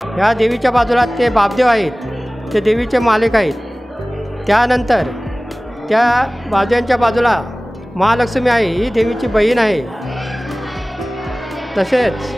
ह्या देवीच्या बाजूला ते बापदेव आहेत ते देवीचे मालक आहेत. त्यानंतर त्या बाजूंच्या बाजूला महालक्ष्मी आहे ही देवीची बहीण आहे. तसेच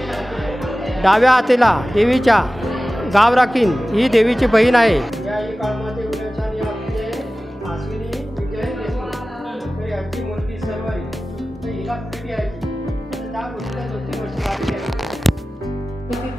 डाव्या हातीला देवीच्या गाव राखीन ही देवीची बहीण आहे.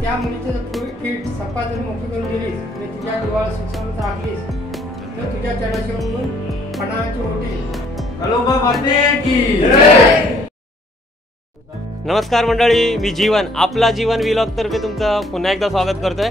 त्या मुलीचं जर किट सप्पा जर मोकळी करून दिलीस आणि तुझ्या सुसंत राखलीस तर तुझ्या चढाशी म्हणून फणाची ओटी नमस्कार मंडळी मी जीवन आपला जीवन विलॉग तर्फे तुमचं पुन्हा एकदा स्वागत करतोय.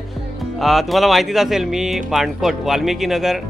तुम्हाला माहितीच असेल मी बाणकोट वाल्मिकी नगर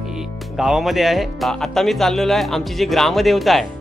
गावामध्ये आहे. आता मी चाललेलो आहे. आमची जी ग्रामदेवता आहे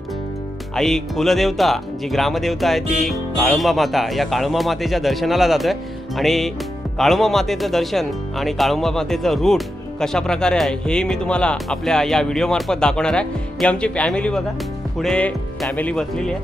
आई कुलदेवता जी ग्रामदेवता आहे ती काळुंबा माता या काळुंबा मातेच्या दर्शनाला जातोय. आणि काळुंबा मातेचं दर्शन आणि काळुंबा मातेचं रूट कशा प्रकारे आहे हे मी तुम्हाला आपल्या या व्हिडिओमार्फत दाखवणार आहे. ही आमची फॅमिली बघा. पुढे फॅमिली बसलेली आहे.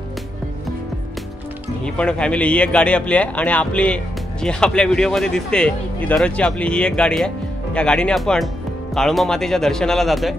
ही पण फॅमिली ही एक गाडी आपली आहे. आणि आपली जी आपल्या व्हिडिओमध्ये दिसते ती दररोजची आपली ही एक गाडी आहे. या गाडीने आपण काळुमा मातेच्या दर्शनाला जातोय.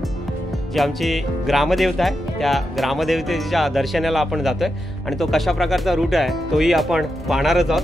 जी आमची ग्रामदेवता आहे त्या ग्रामदेवतेच्या दर्शनाला आपण जातोय आणि तो कशा प्रकारचा रूट आहे तोही आपण पाहणारच आहोत.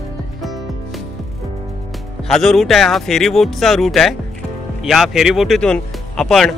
हा जो रूट आहे हा फेरीबोटचा रूट आहे. या फेरीबोटीतून आपण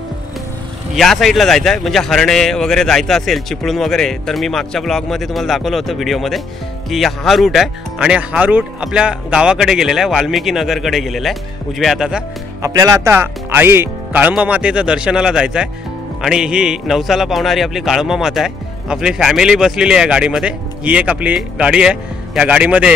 या साईडला जायचं आहे म्हणजे हरणे वगैरे जायचं असेल चिपळूण वगैरे तर मी मागच्या ब्लॉगमध्ये तुम्हाला दाखवलं होतं व्हिडिओमध्ये की हा रूट आहे आणि हा रूट आपल्या गावाकडे गेलेला आहे वाल्मिकी नगरकडे गेलेला आहे उजव्या हाताचा. आपल्याला आता आई काळंबा मातेचं दर्शनाला जायचं आहे आणि ही नवसाला पावणारी आपली काळंबा माता आहे. आपली फॅमिली बसलेली आहे गाडीमध्ये. ही एक आपली गाडी आहे. या गाडीमध्ये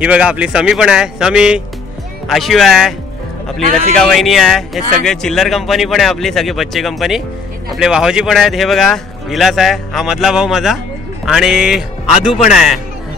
ही बघा आपली समी पण आहे. समी आशिव आहे. आपली रसिका वहिनी आहे. हे सगळे चिल्लर कंपनी पण आहे आपली सगळी बच्चे कंपनी आपले भाऊजी पण आहेत. हे बघा विलास आहे. हा मधला भाऊ माझा. आणि आदू पण आहे.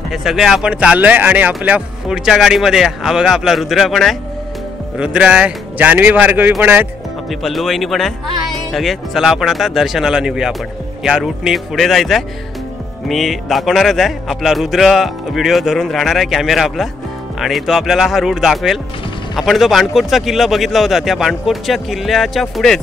हे सगळे आपण चाललोय आणि आपल्या पुढच्या गाडीमध्ये हा बघा आपला रुद्र पण आहे. रुद्र आहे. जान्हवी भार्गवी पण आहेत. आपली पल्लू वहिनी पण आहे. सगळे. चला आपण आता दर्शनाला निघूया आपण. या रूटनी पुढे जायचं आहे मी दाखवणारच आहे. आपला रुद्र व्हिडिओ धरून राहणार आहे कॅमेरा आपला. आणि तो आपल्याला हा रूट दाखवेल. आपण जो बाणकोटचा किल्ला बघितला होता त्या बाणकोटच्या किल्ल्याच्या पुढेच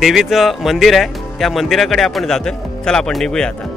देवीचं मंदिर आहे. त्या मंदिराकडे आपण जातोय. चला आपण निघूया आता.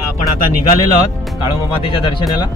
आपण आता निघालेलो आहोत काळोबा मातेच्या दर्शनाला.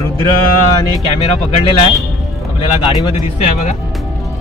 रुद्र आणि कॅमेरा पकडलेला आहे. आपल्याला गाडीमध्ये दिसतोय आहे बघा.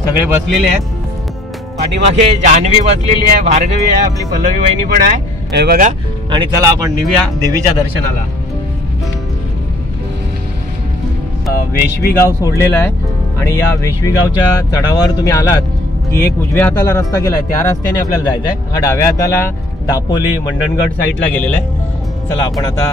सगळे बसलेले आहेत. पाठीमागे जान्हवी बसलेली आहे भार्गवी आहे आपली पल्लवी वहिनी पण आहे. हे बघा आणि चला आपण निघूया देवीच्या दर्शनाला. वेशवी गाव सोडलेलं आहे आणि या वेशवी गावच्या चढावर तुम्ही आलात की एक उजव्या हाताला रस्ता गेलाय त्या रस्त्याने आपल्याला जायचं आहे. हा डाव्या हाताला दापोली मंडणगड साईडला गेलेला आहे. चला आपण आता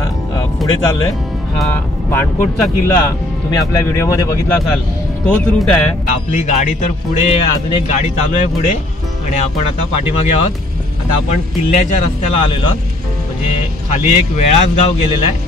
पुढे चाललोय. हा बाणकोटचा किल्ला तुम्ही आपल्या व्हिडिओमध्ये बघितला असाल तोच रूट आहे. आपली गाडी तर पुढे अजून एक गाडी चालू आहे पुढे. आणि आपण आता पाठीमागे आहोत. आता आपण किल्ल्याच्या रस्त्याला आलेलो आहोत. म्हणजे खाली एक वेळाच गाव गेलेलं आहे.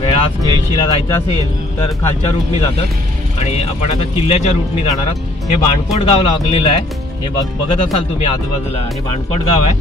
वेळाच केळशीला जायचं असेल तर खालच्या रूटनी जातात आणि आपण आता किल्ल्याच्या रूटनी जाणार आहोत. हे बाणकोट गाव लागलेलं आहे. हे बघ बघत असाल तुम्ही आजूबाजूला. हे बाणकोट गाव आहे.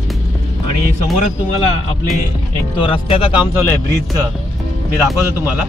आणि समोरच तुम्हाला आपले एक तो रस्त्याचं काम चालू आहे ब्रिजचं मी दाखवतो तुम्हाला.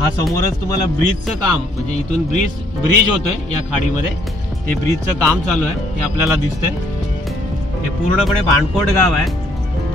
हा समोरच तुम्हाला ब्रिजचं काम म्हणजे इथून ब्रिज ब्रिज होतोय या खाडीमध्ये. ते ब्रिजचं काम चालू आहे ते आपल्याला दिसतंय. हे पूर्णपणे बाणकोट गाव आहे.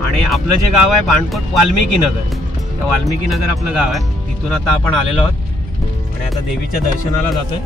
आणि आपलं जे गाव आहे बाणकोट वाल्मिकी नगर. त्या वाल्मिकी नगर आपलं गाव आहे. तिथून आता आपण आलेलो आहोत. आणि आता देवीच्या दर्शनाला जातोय.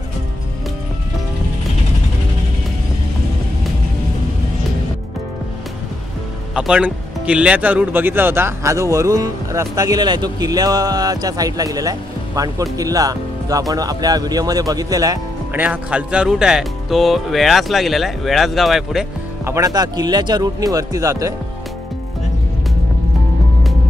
आपण किल्ल्याचा रूट बघितला होता. हा जो वरून रस्ता गेलेला आहे तो किल्ल्याच्या साईडला गेलेला आहे. पाणकोट किल्ला जो आपण आपल्या व्हिडिओमध्ये बघितलेला आहे. आणि हा खालचा रूट आहे तो वेळासला गेलेला आहे. वेळास गाव आहे पुढे. आपण आता किल्ल्याच्या रूटनी वरती जातोय.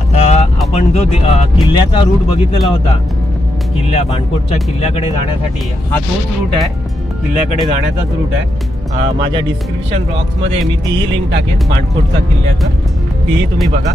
आता आपण जो किल्ल्याचा रूट बघितलेला होता किल्ल्या बाणकोटच्या किल्ल्याकडे जाण्यासाठी हा तोच रूट आहे. किल्ल्याकडे जाण्याचाच रूट आहे. माझ्या डिस्क्रिप्शन बॉक्समध्ये मी तीही लिंक टाकेन बाणकोटचा किल्ल्याचं. तीही तुम्ही बघा.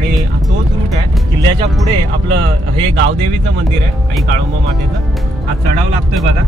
आणि तोच रूट आहे किल्ल्याच्या पुढे आपलं हे गावदेवीचं मंदिर आहे आई काळुंबा मातेचं. हा चढाव लागतोय बघा.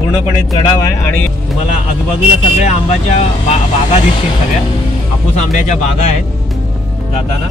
पूर्णपणे चढाव आहे आणि तुम्हाला आजूबाजूला सगळ्या आंब्याच्या बा बागा दिसतील सगळ्या. हापूस आंब्याच्या बागा आहेत जाताना.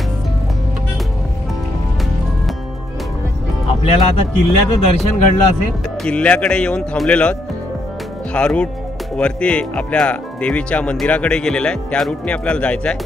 आपल्याला आता किल्ल्याचं दर्शन घडलं असेल. किल्ल्याकडे येऊन थांबलेलो आहोत. हा रूट वरती आपल्या देवीच्या मंदिराकडे गेलेला आहे. त्या रूटने आपल्याला जायचं आहे.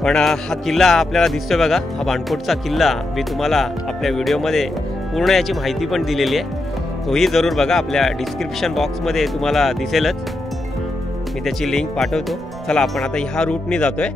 पण हा किल्ला आपल्याला दिसतोय बघा. हा बाणकोटचा किल्ला. मी तुम्हाला आपल्या व्हिडिओमध्ये पूर्ण याची माहिती पण दिलेली आहे. तोही जरूर बघा. आपल्या डिस्क्रिप्शन बॉक्समध्ये तुम्हाला दिसेलच. मी त्याची लिंक पाठवतो. चला आपण आता ह्या रूटने जातोय.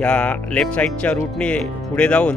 या लेफ्ट साईडच्या रूटने पुढे जाऊन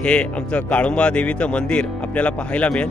हे आमचं काळुंबा देवीचं मंदिर आपल्याला पाहायला मिळेल.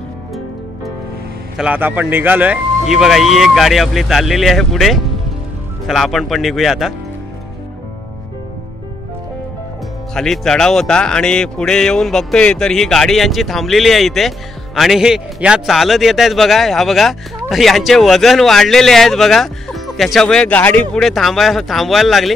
चला आता आपण निघालोय. ही बघा ही एक गाडी आपली चाललेली आहे पुढे. चला आपण पण निघूया आता. खाली चढाव होता आणि पुढे येऊन बघतोय तर ही गाडी यांची थांबलेली आहे इथे. आणि हे या चालत येत आहेत बघा ह्या बघा यांचे वजन वाढलेले आहेत बघा. त्याच्यामुळे गाडी पुढे थांबाय थांबवायला लागली.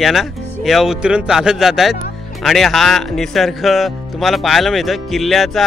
यांना या उतरून चालत जात आहेत. आणि हा निसर्ग तुम्हाला पाहायला मिळतो किल्ल्याचा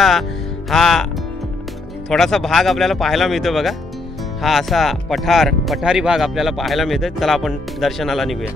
हा थोडासा भाग आपल्याला पाहायला मिळतो बघा. हा असा पठार पठारी भाग आपल्याला पाहायला मिळतो चला आपण दर्शनाला निघूया.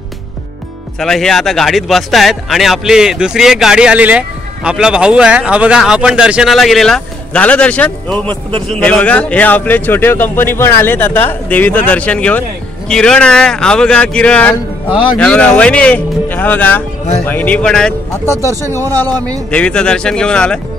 चला हे आता गाडीत बसतायत आणि आपली दुसरी एक गाडी आलेली आहे. आपला भाऊ आहे. हा बघा हा पण दर्शनाला गेलेला. झालं दर्शन? हो मस्त दर्शन हे बघा. हे आपले छोटे कंपनी पण आलेत आता. देवीचं दर्शन घेऊन. किरण आहे. हा बघा किरण. वहिनी. हा बघा. वहिनी पण आहेत. आता दर्शन घेऊन आलो आम्ही. देवीचं दर्शन घेऊन आलं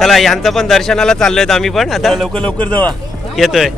चला यांचं पण दर्शनाला चाललोय आम्ही पण आता. लवकर लवकर जावा. येतोय.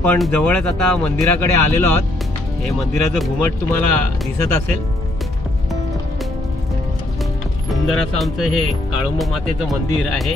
आपण जवळच आता मंदिराकडे आलेलो आहोत. हे मंदिराचं घुमट तुम्हाला दिसत असेल. सुंदर असं आमचं हे काळुंब मातेचं मंदिर आहे.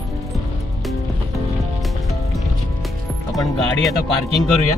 आपण गाडी आता पार्किंग करूया.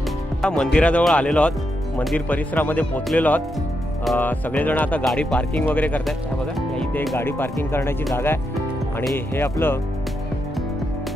मंदिराजवळ आलेलो आहोत. मंदिर परिसरामध्ये पोहोचलेलो आहोत. सगळेजण आता गाडी पार्किंग वगैरे करतात ह्या बघा इथे गाडी पार्किंग करण्याची जागा आहे. आणि हे आपलं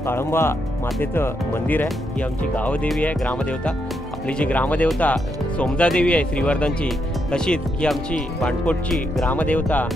ताळंबा मातेचं मंदिर आहे. ही आमची गावदेवी आहे ग्रामदेवता. आपली जी ग्रामदेवता सोमदादेवी आहे श्रीवर्धनची तशीच ही आमची बाणकोटची ग्रामदेवता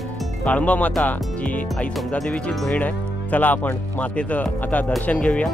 काळंबा माता जी आई सोमदादेवीचीच बहीण आहे. चला आपण मातेचं आता दर्शन घेऊया.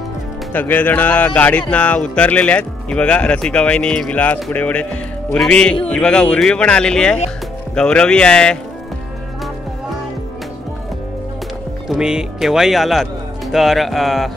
सगळेजण गाडीतनं उतरलेले आहेत. ही बघा रसिकाबाईनी विलास पुढे पुढे उर्वी ही बघा उर्वी पण आलेली आहे. गौरवी आहे. तुम्ही केव्हाही आलात तर अ,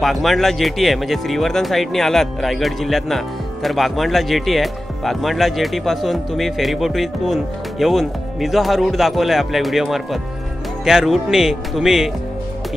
बागमांडला जेटी आहे म्हणजे श्रीवर्धन साईडने आलात रायगड जिल्ह्यातनं. तर बागमांडला जेटी आहे. बागमांडला जेटीपासून तुम्ही फेरीबोटीतून येऊन मी जो हा रूट दाखवला आहे आपल्या व्हिडिओमार्फत त्या रूटने तुम्ही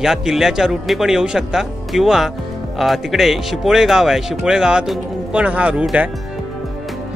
या किल्ल्याच्या रूटने पण येऊ शकता किंवा तिकडे शिपोळे गाव आहे. शिपोळे गावातून पण हा रूट आहे.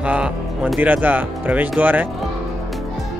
हा मंदिराचा प्रवेशद्वार आहे.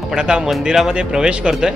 आपण आता मंदिरामध्ये प्रवेश करतोय.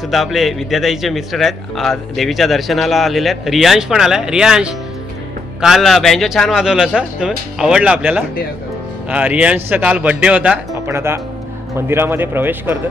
सुद्धा आपले विद्याताईचे मिस्टर आहेत. आज देवीच्या दर्शनाला आलेले आहेत. रियांश पण आलाय. रियांश काल बँजो छान वाजवलं सर तुम्ही? आवडला आपल्याला? हा, रियांशचा काल बड्डे होता. आपण आता मंदिरामध्ये प्रवेश करतो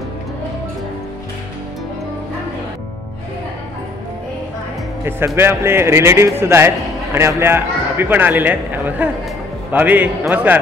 हे सगळे आपले रिलेटिव्ह सुद्धा आहेत आणि आपल्या भाभी पण आलेल्या आहेत. भाभी नमस्कार.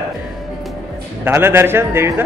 झालं दर्शन देवीचं?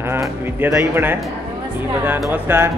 हा विद्याताई पण आहे ही बघा नमस्कार.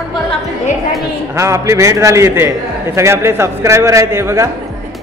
पण परत आपली भेट झाली. हा आपली भेट झाली इथे. हे सगळे आपले सबस्क्रायबर आहेत हे बघा.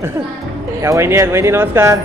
त्या वहिनी आहेत. वहिनी नमस्कार.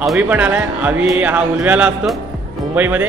आवी पण आलाय. आवी हा उलव्याला असतो मुंबईमध्ये.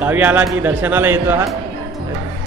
गावी आला की दर्शनाला येतो हा.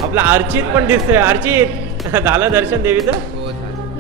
आपला अर्चित पण दिसतोय. अर्चित झालं दर्शन देवीचं?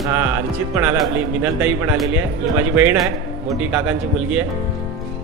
हा अर्चित पण आला. आपली मिनलताई पण आलेली आहे. ही माझी बहीण आहे. मोठी काकांची मुलगी आहे.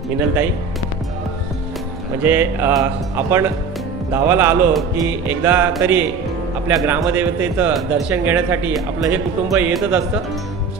मिनलताई. म्हणजे आपण धावायला आलो की एकदा तरी आपल्या ग्रामदेवतेचं दर्शन घेण्यासाठी आपलं हे कुटुंब येतच असतं.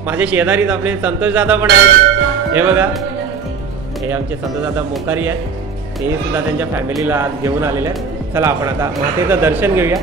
माझे शेजारीच आपले संतोषदादा पण आहेत. हे बघा. हे आमचे संतोषदादा मोकारी आहेत. ते सुद्धा त्यांच्या फॅमिलीला आज घेऊन आलेले आहेत. चला आपण आता मातेचं दर्शन घेऊया.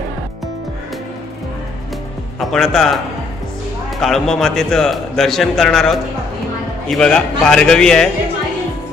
आपण आता काळंबा मातेचं दर्शन करणार आहोत. ही बघा भार्गवी आहे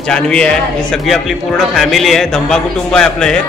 जान्हवी आहे. ही सगळी आपली पूर्ण फॅमिली आहे. धंबा कुटुंब आहे आपलं हे.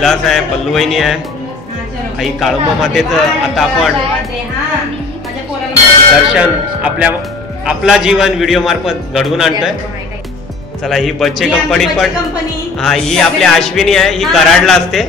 विलास आहे पल्लूवहिनी आहे. आई काळंबा मातेचं आता आपण दर्शन आपल्या आपला जीवन व्हिडिओ मार्फत घडवून आणतोय. चला ही बच्चे कंपनी पण हा ही आपली अश्विनी आहे ही कराडला असते.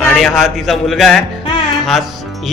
आणि हा तिचा मुलगा आहे. हा. हा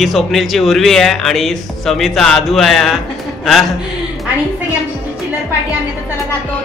स्वप्नीलची उर्वी आहे आणि ही समीचा आदू आहे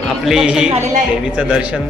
आपली ही. देवीचं दर्शन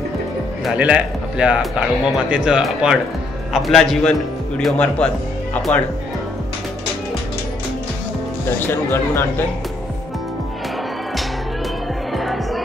झालेला आहे. आपल्या काळुंबा मातेचं आपण आपला जीवन व्हिडिओमार्फत आपण दर्शन घडवून आणतोय.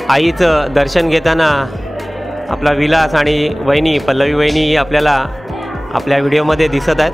आईचं दर्शन घेताना आपला विलास आणि वहिनी पल्लवी वहिनी ही आपल्याला आपल्या व्हिडिओमध्ये दिसत आहेत.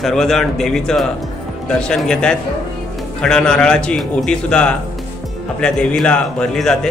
सर्वजण देवीचं दर्शन घेत आहेत. खणा नारळाची ओटीसुद्धा आपल्या देवीला भरली जाते.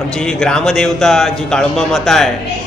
आमची ही ग्रामदेवता जी काळुंबा माता आहे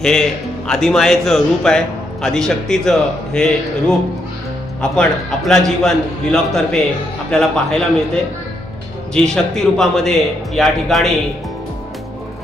हे आदिमायेचं रूप आहे. आदिशक्तीचं हे रूप आपण आपला जीवन विलॉगतर्फे आपल्याला पाहायला मिळते. जी शक्ती रूपामध्ये या ठिकाणी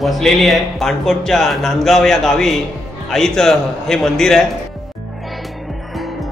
वसलेली आहे. पाणकोटच्या नांदगाव या गावी आईचं हे मंदिर आहे.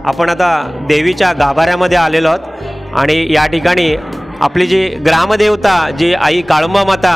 आपण आता देवीच्या गाभाऱ्यामध्ये आलेलो आहोत. आणि या ठिकाणी आपली जी ग्रामदेवता जी आई काळुंबा माता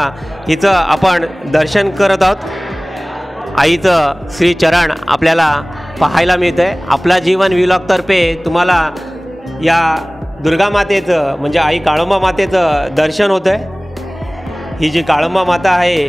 हिचं आपण दर्शन करत आहोत. आईचं श्रीचरण आपल्याला पाहायला मिळतं आहे आपला जीवन विलॉगतर्फे तुम्हाला या दुर्गा मातेचं म्हणजे आई काळुंबा मातेचं दर्शन होतं आहे ही जी काळंबा माता आहे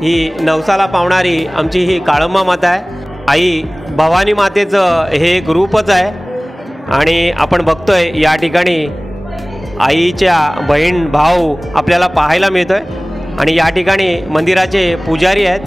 ही नवसाला पावणारी आमची ही काळंबा माता आहे. आई भवानी मातेचं हे एक रूपच आहे. आणि आपण बघतोय या ठिकाणी आईच्या बहीण भाऊ आपल्याला पाहायला मिळतोय. आणि या ठिकाणी मंदिराचे पुजारी आहेत.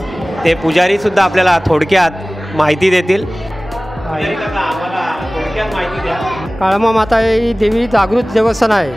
ते पुजारीसुद्धा आपल्याला थोडक्यात माहिती देतील. थोडक्यात माहिती द्या काळमा माता ही देवी जागृत देवस्थान आहे.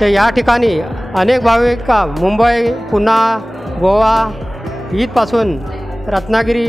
तर या ठिकाणी अनेक भाविक का मुंबई पुणा गोवा इथपासून रत्नागिरी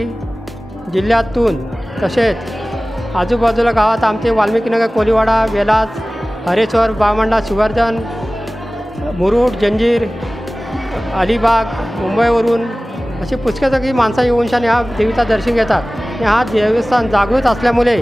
जिल्ह्यातून तसेच आजूबाजूला गावात आमचे वाल्मिकीनगर कोलीवाडा वेलाज हरेश्वर बामंडा शिवर्धन मुरुड जंजीर अलिबाग मुंबईवरून अशी पुष्कळ सगळी माणसं येऊन ह्या देवीचा दर्शन घेतात. आणि हा देवस्थान जागृत असल्यामुळे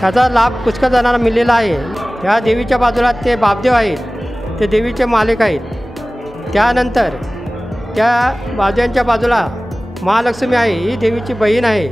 ह्याचा लाभ पुष्कळ जणांना मिळलेला आहे. ह्या देवीच्या बाजूला ते बापदेव आहेत ते देवीचे मालिक आहेत. त्यानंतर त्या बाजूंच्या बाजूला महालक्ष्मी आहे ही देवीची बहीण आहे.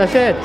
तसेच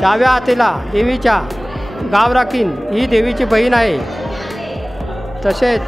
डाव्या हातीला देवीच्या गावराखीन ही देवीची बहीण आहे. तसेच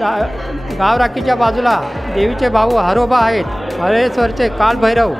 दा गावराखीच्या बाजूला देवीचे भाऊ हरोबा आहेत हरेश्वरचे कालभैरव.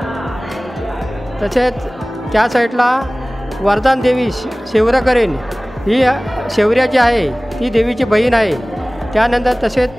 तसेच त्या साईडला वरदान देवी शि शिवरकरेन ही शेवऱ्याची आहे ती देवीची बहीण आहे. त्यानंतर तसेच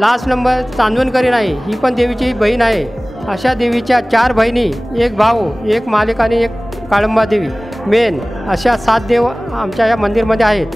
लास्ट नंबर चांदवणकरीण आहे ही पण देवीची बहीण आहे. अशा देवीच्या चार बहिणी एक भाऊ एक मालिक आणि एक काळंबा देवी. मेन अशा सात देव आमच्या या मंदिरमध्ये आहेत.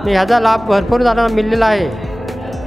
आणि ह्याचा लाभ भरपूर जणांना मिळलेला आहे.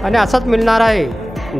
आणि असंच मिळणार आहे.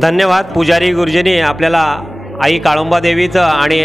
धन्यवाद पुजारी गुरुजींनी. आपल्याला आई काळुंबा देवीचं आणि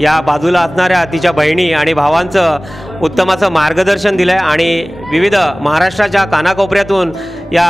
या बाजूला असणाऱ्या तिच्या बहिणी आणि भावांचं उत्तमाचं मार्गदर्शन दिलं आहे आणि विविध महाराष्ट्राच्या कानाकोपऱ्यातून या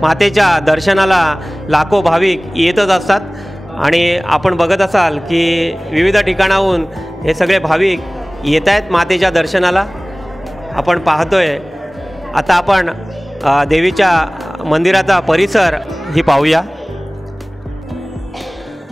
मातेच्या दर्शनाला लाखो भाविक येतच असतात. आणि आपण बघत असाल की विविध ठिकाणाहून हे सगळे भाविक येत आहेत मातेच्या दर्शनाला. आपण पाहतोय आता आपण देवीच्या मंदिराचा परिसर ही पाहूया.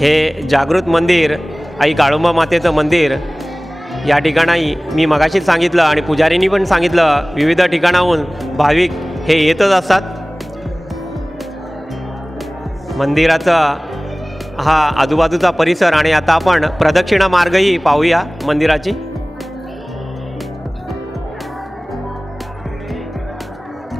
हे जागृत मंदिर आई काळुंबा मातेचं मंदिर या ठिकाणी मी मगाशीच सांगितलं आणि पुजारींनी पण सांगितलं विविध ठिकाणाहून भाविक हे येतच असतात. मंदिराचं हा आजूबाजूचा परिसर आणि आता आपण प्रदक्षिणा मार्गही पाहूया मंदिराची.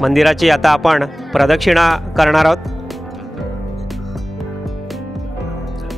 मंदिराची आता आपण प्रदक्षिणा करणार आहोत.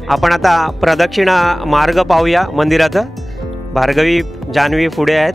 आपण आता प्रदक्षिणा मार्ग पाहूया मंदिराचा. भार्गवी जान्हवी पुढे आहेत.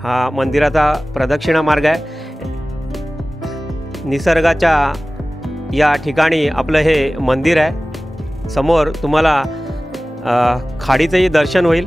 हा मंदिराचा प्रदक्षिणा मार्ग आहे. निसर्गाच्या या ठिकाणी आपलं हे मंदिर आहे. समोर तुम्हाला खाडीचंही दर्शन होईल.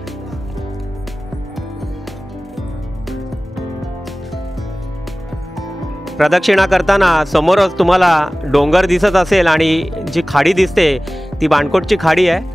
प्रदक्षिणा करताना समोरच तुम्हाला डोंगर दिसत असेल आणि जी खाडी दिसते ती बाणकोटची खाडी आहे.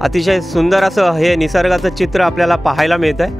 अतिशय सुंदर असं हे निसर्गाचं चित्र आपल्याला पाहायला मिळतं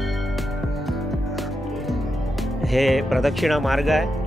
हे प्रदक्षिणा मार्ग आहे.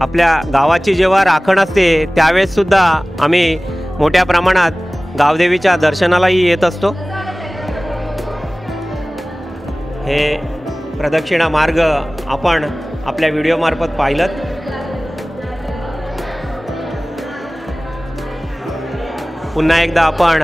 आपल्या गावाची जेव्हा राखण असते त्यावेळेससुद्धा आम्ही मोठ्या प्रमाणात गावदेवीच्या दर्शनालाही येत असतो. हे प्रदक्षिणा मार्ग आपण आपल्या व्हिडिओमार्फत पाहिलं पुन्हा एकदा आपण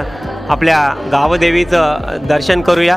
आपल्या गावदेवीचं दर्शन करूया.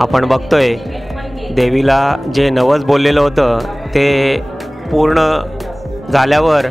आपण बघतोय देवीला जे नवस बोललेलं होतं ते पूर्ण झाल्यावर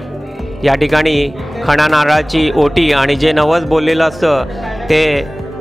या ठिकाणी खणा नारळाची ओटी आणि जे नवस बोललेलं असतं ते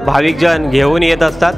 भाविकजन घेऊन येत असतात.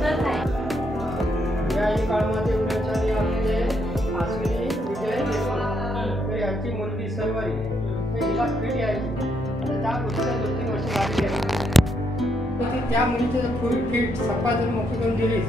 त्या मुलीचं फुल फिट सप्पा जर मोठी करून दिलीस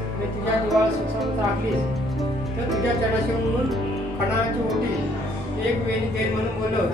तर तुझ्या म्हणून खणाची ओटी एक वेळी देईल म्हणून बोललं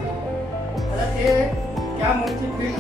आता ते त्या मुलीची पीठ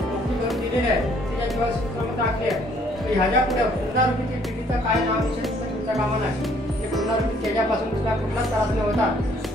मुक्ती करून दिलेली आहे. तिच्या जीवा सूत्रामध्ये टाकली आहे. तर ह्याच्या पुढे पुनरावृत्ती पिढीचं काय नाव विषय तुमच्या कामा नाही ते पुनरावृत्ती केल्यापासून तुला कुठलाच त्रास न होता.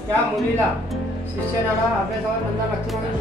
त्या मुलीला शिक्षणाला अभ्यासावर धंदा लक्ष्मी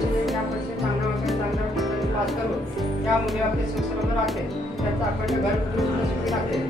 किती त्या परीक्षेत चांगल्या मार्गाने चांगल्या पास करून त्या मुली आपले शिक्षणाला राखते त्यांचा आपण घर कुटुंब सुद्धा सुखी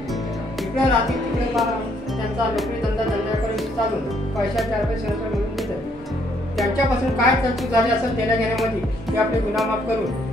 इकडे राहतील तिकडे मला त्यांचा नोकरी धंदा धंद्याकडे चालून पैशा चार पैसे सहसा मिळून देतात. त्यांच्यापासून काय तरतूद झाली असेल देण्या घेण्यामध्ये ते आपले गुन्हामाफ करून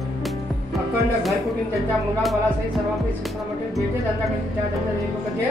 अखंड घर कुठून त्यांच्या मुलाबाळासहित सर्वांपैकी शिक्षणामध्ये जे जे धंदा करतील त्या धंदा निर्मुख दे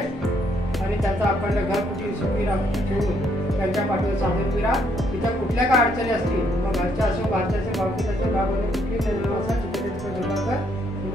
आणि त्यांचा अखंड घर कुठून सुखी ठेवून त्यांच्या पाठीवर साधून फिरा. तिथं कुठल्या काय अडचणी असतील मग घरच्या असो बाहेरच्या असो त्याच्या गावामध्ये कुठली निर्णय असा तिथे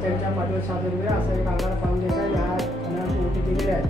त्यांच्या पाठीवर साधून फिरा असं एक आम्हाला पाहून द्यायचा या दिलेली आहे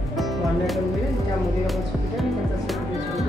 मान्य करून दिली. त्या मुलीला आणि त्यांचा सोडून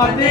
आणि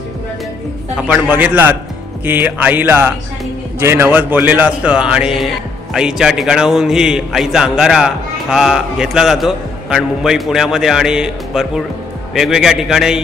श्रीपुराच्या आपण बघितलात की आईला जे नवस बोललेलं असतं आणि आईच्या ठिकाणाहूनही आईचा अंगारा हा घेतला जातो. कारण मुंबई पुण्यामध्ये आणि भरपूर वेगवेगळ्या ठिकाणी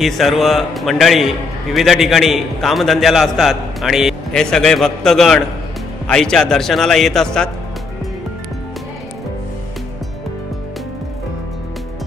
ही सर्व मंडळी विविध ठिकाणी कामधंद्याला असतात. आणि हे सगळे भक्तगण आईच्या दर्शनाला येत असतात.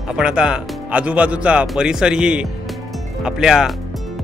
आपण आता आजूबाजूचा परिसरही आपल्या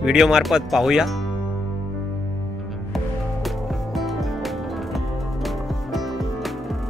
व्हिडिओमार्फत पाहूया.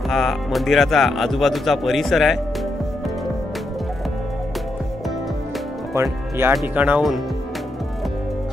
हा मंदिराचा आजूबाजूचा परिसर आहे. आपण या ठिकाणाहून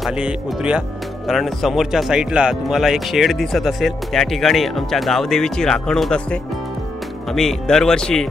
खाली उतरूया. कारण समोरच्या साईडला तुम्हाला एक शेड दिसत असेल त्या ठिकाणी आमच्या गावदेवीची राखण होत असते. आम्ही दरवर्षी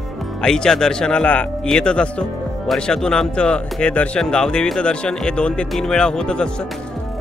आईच्या दर्शनाला येतच असतो. वर्षातून आमचं हे दर्शन गावदेवीचं दर्शन हे दोन ते तीन वेळा होतच असतं.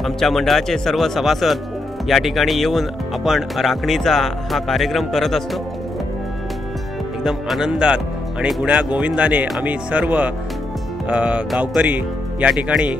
आमच्या मंडळाचे सर्व सभासद या ठिकाणी येऊन आपण राखणीचा हा कार्यक्रम करत असतो. एकदम आनंदात आणि गुण्या गोविंदाने आम्ही सर्व गावकरी या ठिकाणी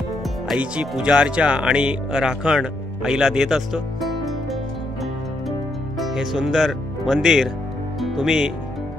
आईची पूजा अर्चा आणि राखण आईला देत असतो. हे सुंदर मंदिर तुम्ही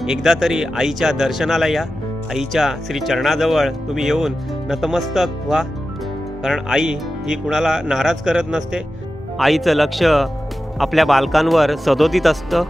एकदा तरी आईच्या दर्शनाला या. आईच्या श्री चरणाजवळ तुम्ही येऊन नतमस्तक व्हा. कारण आई ही कुणाला नाराज करत नसते. आईचं लक्ष आपल्या बालकांवर सदोदित असतं.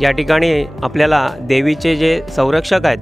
या ठिकाणी आपल्याला देवीचे जे संरक्षक आहेत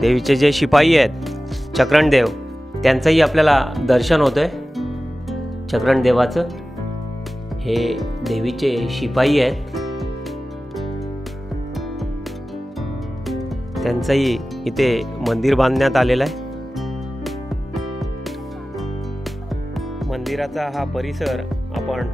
देवीचे जे शिपाई आहेत चक्रणदेव त्यांचंही आपल्याला दर्शन होतं आहे चक्रणदेवाचं हे देवीचे शिपाई आहेत. त्यांचंही इथे मंदिर बांधण्यात आलेलं आहे. मंदिराचा हा परिसर आपण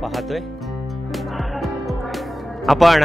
पाहतोय. आपण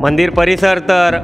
मंदिर परिसर तर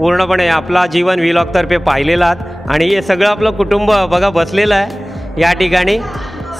पूर्णपणे आपला जीवन विलॉगतर्फे पाहिलेला आहात. आणि हे सगळं आपलं कुटुंब बघा बसलेलं आहे. या ठिकाणी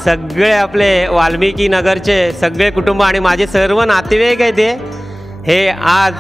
सगळे आपले वाल्मिकी नगरचे सगळे कुटुंब आणि माझे सर्व नातेवाईक आहेत ते हे आज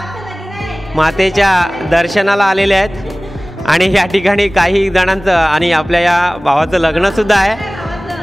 मातेच्या दर्शनाला आलेले आहेत. आणि या ठिकाणी काही जणांचं आणि आपल्या या भावाचं लग्नसुद्धा आहे.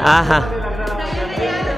हा हां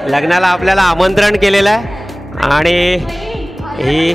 लग्नाला आपल्याला आमंत्रण केलेलं आहे. आणि ही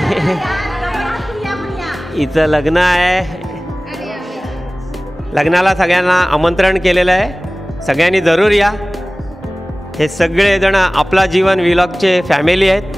हिचं लग्न आहे. लग्नाला सगळ्यांना आमंत्रण केलेलं आहे. सगळ्यांनी जरूर या. हे सगळेजण आपला जीवन विलॉगचे फॅमिली आहेत.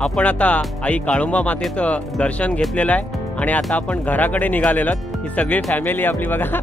आपण आता आई काळुंबा मातेचं दर्शन घेतलेलं आहे आणि आता आपण घराकडे निघालेलो ही सगळी फॅमिली आपली बघा.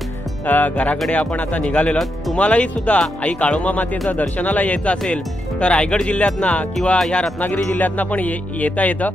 घराकडे आपण आता निघालेलो तुम्हालाही सुद्धा आई काळुंबा मातेचं दर्शनाला यायचं असेल तर रायगड जिल्ह्यातनं किंवा ह्या रत्नागिरी जिल्ह्यातनं पण ये येता येतं.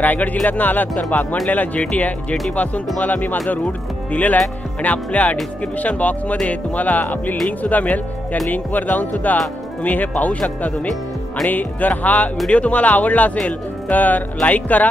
रायगड जिल्ह्यातनं आलात तर बागमांडलेला जेटी आहे. जेटी पासून तुम्हाला मी माझं रूट दिलेला आहे. आणि आपल्या डिस्क्रिप्शन बॉक्समध्ये तुम्हाला आपली लिंक सुद्धा मिळेल. त्या लिंकवर जाऊन सुद्धा तुम्ही हे पाहू शकता तुम्ही. आणि जर हा व्हिडिओ तुम्हाला आवडला असेल तर लाईक करा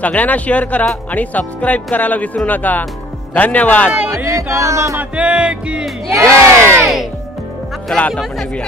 सगळ्यांना शेअर करा आणि सबस्क्राईब करायला विसरू नका. धन्यवाद. चला आता आपण निघूया.